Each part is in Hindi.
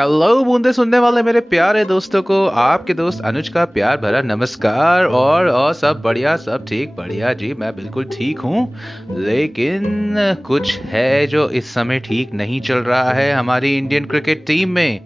हेलो बूंदे सुनने वाले मेरे प्यारे दोस्तों को। आपके दोस्त अनुज का प्यार भरा नमस्कार। और और सब बढ़िया, सब ठीक, बढ़िया जी, मैं बिल्कुल ठीक हूँ। लेकिन कुछ है जो इस समय ठीक नहीं चल रहा है हमारी इंडियन क्रिकेट टीम में।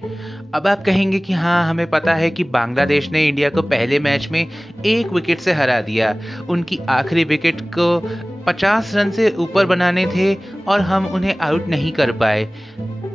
अब आप कहेंगे कि हाँ हमें पता है कि बांग्लादेश ने इंडिया को पहले मैच में एक विकेट से हरा दिया। उनकी आखिरी विकेट को 50 रन से ऊपर बनाने थे और हम उन्हें आउट नहीं कर पाए।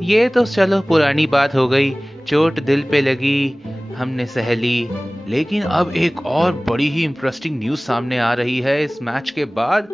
ये तो चलो पुरानी बात हो गई। चोट दिल पे लगी, हमने सह ली। लेकिन अब एक और बड़ी ही इंटरेस्टिंग न्यूज़ सामने आ रही है इस मैच के बाद,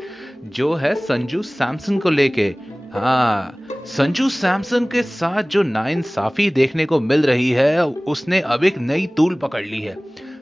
जो है संजू सैमसन को लेके। हाँ संजू सैमसन के साथ जो नाइंसाफी देखने को मिल रही है, उसने अब एक नई तूल पकड़ ली है।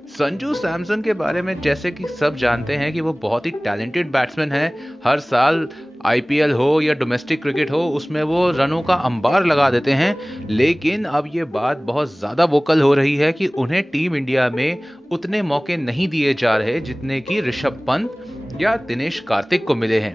संजू सैमसन के बारे में जैसे कि सब जानते हैं कि वो बहुत ही टैलेंटेड बैट्समैन है। हर साल आईपीएल हो या डोमेस्टिक क्रिकेट हो, उसमें वो रनों का अंबार लगा देते हैं। लेकिन अब ये बात बहुत ज़्यादा वोकल हो रही है कि उन्हें टीम इंडिया में उतने मौके नहीं दिए जा रहे जितने कि ऋषभ पंत या दिनेश कार्तिक को मिले हैं।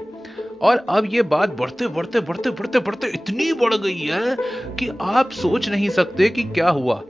और अब ये बात बढ़ते बढ़ते बढ़ते बढ़ते बढ़ते इतनी बढ़ गई है कि आप सोच नहीं सकते कि क्या हुआ।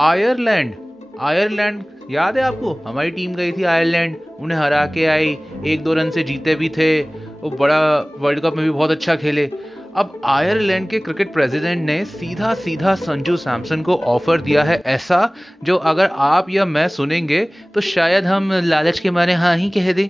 आयरलैंड आयरलैंड, याद है आपको? हमारी टीम गई थी आयरलैंड, उन्हें हरा के आई, एक दो रन से जीते भी थे। वो बड़ा वर्ल्ड कप में भी बहुत अच्छा खेले। अब आयरलैंड के क्रिकेट प्रेसिडेंट ने सीधा सीधा संजू सैमसन को ऑफ़र दिया है ऐसा जो अगर आप या मैं सुनेंगे तो शायद हम लालच के मारे हाँ ही कह दें।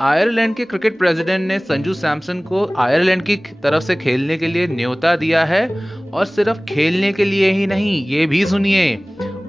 आयरलैंड के क्रिकेट प्रेसिडेंट ने संजू सैमसन को आयरलैंड की तरफ़ से खेलने के लिए न्योता दिया है और सिर्फ़ खेलने के लिए ही नहीं, ये भी सुनिए।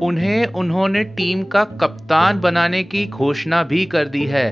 उन्हें, उन्होंने टीम का कप्तान बनाने की घोषणा भी कर दी है।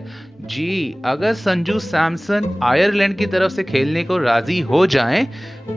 जी अगर संजू सैमसन आयरलैंड की तरफ़ से खेलने को राज़ी हो जाएँ,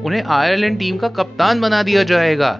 उन्हें आयरलैंड टीम का कप्तान बना दिया जाएगा।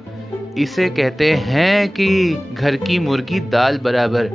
इसे कहते हैं कि घर की मुर्गी दाल बराबर।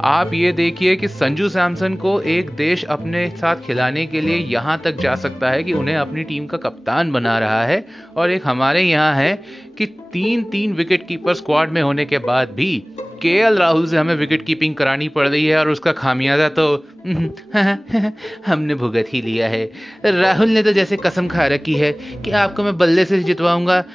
आप ये देखिए कि संजू सैमसन को एक देश अपने साथ खिलाने के लिए यहाँ तक जा सकता है कि उन्हें अपनी टीम का कप्तान बना रहा है। और एक हमारे यहाँ है कि तीन तीन विकेट कीपर स्क्वाड में होने के बाद भी के राहुल से हमें विकेट कीपिंग करानी पड़ रही है और उसका खामियाजा तो हमने भुगत ही लिया है। राहुल ने तो जैसे कसम खा रखी है कि आपको मैं बल्ले से जितवाऊँगा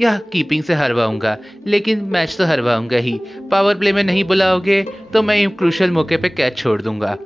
या कीपिंग से हरवाऊँगा, लेकिन मैच तो हरवाऊँगा ही। पावर प्ले में नहीं बुलाओगे तो मैं क्रूशल मौके पे कैच छोड़ दूँगा।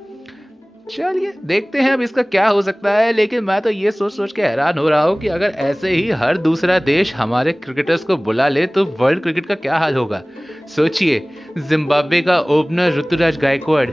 चलिए, देखते हैं अब इसका क्या हो सकता है, लेकिन मैं तो ये सोच सोच के हैरान हो रहा हूँ कि अगर ऐसे ही हर दूसरा देश हमारे क्रिकेटर्स को बुला ले तो वर्ल्ड क्रिकेट का क्या हाल होगा? सोचिए, जिम्बाब्वे का ओपनर ऋतुराज गायकवाड़,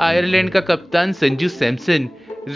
आयरलैंड का कप्तान संजू सैमसन,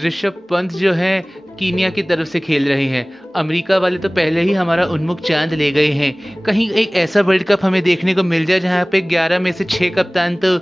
ऋषभ पंत जो है, कीनिया की तरफ़ से खेल रहे हैं। अमेरिका वाले तो पहले ही हमारा उन्मुख चाँद ले गए हैं। कहीं एक ऐसा वर्ल्ड कप हमें देखने को मिल जाए जहाँ पे 11 में से 6 कप्तान तो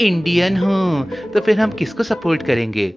इंडियन हो तो फिर हम किसको सपोर्ट करेंगे?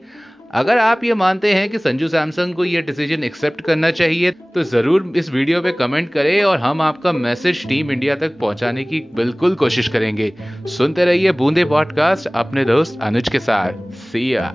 अगर आप ये मानते हैं कि संजू सैमसंग को ये डिसीज़न एक्सेप्ट करना चाहिए तो ज़रूर इस वीडियो पे कमेंट करें और हम आपका मैसेज टीम इंडिया तक पहुँचाने की बिल्कुल कोशिश करेंगे। सुनते रहिए बूंदे पॉडकास्ट अपने दोस्त अनुज के साथ। सिया